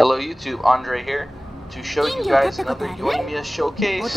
Hello YouTube, Andre here, to show you guys another Yoimiya showcase.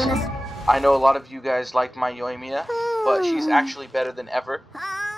I know a lot of you guys like my Yoimiya, but she's actually better than ever.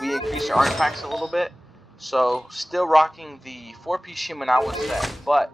We increased her artifacts a little bit, so still rocking the 4-piece Shimenawa set, but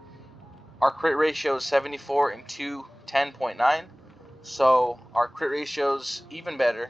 our crit ratio is 74 and 2 10.9, so our crit ratio is even better.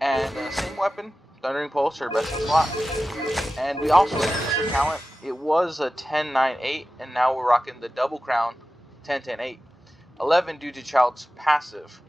And uh, same weapon, Thundering Pulse, her best in slot. And we also increased her talent. It was a 10-9-8, and now we're rocking the double crown 10-10-8. 11 due to Childe's passive.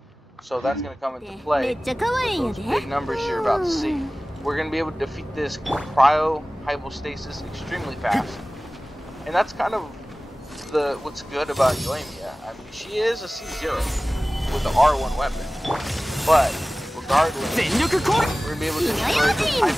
So that's going to come into play. Those big numbers you're about to see. We're going to be able to defeat this cryo hypostasis extremely fast. And that's kind of the what's good about Yoimiya. I mean, she is a C0 with the R1 weapon. But regardless, we're gonna be able to destroy the type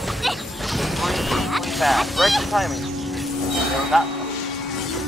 extremely fast. Correct timing. You know, not.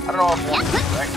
I don't know if one is correct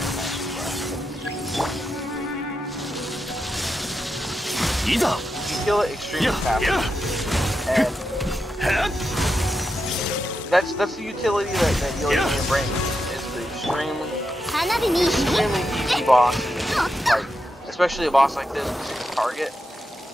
You kill it extremely fast. And that's that's the utility that, that Yoimiya brings. Is the extremely extremely easy boss. Like especially a boss like this, target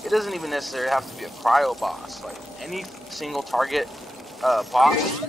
it doesn't even necessarily have to be a cryo boss. Like any single target uh, boss,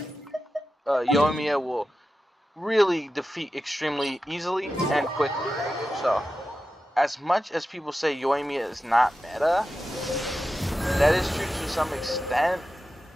uh, Yoimiya will really defeat extremely easily and quickly. So, as much as people say Yoimiya is not meta, that is true to some extent,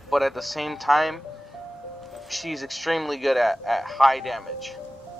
but at the same time, she's extremely good at, at high damage.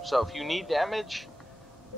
So if you need damage,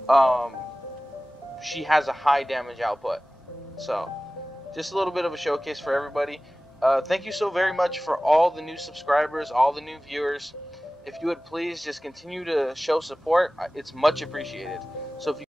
um, she has a high damage output. So, just a little bit of a showcase for everybody. Uh, thank you so very much for all the new subscribers, all the new viewers. If you would please just continue to show support, it's much appreciated. So if you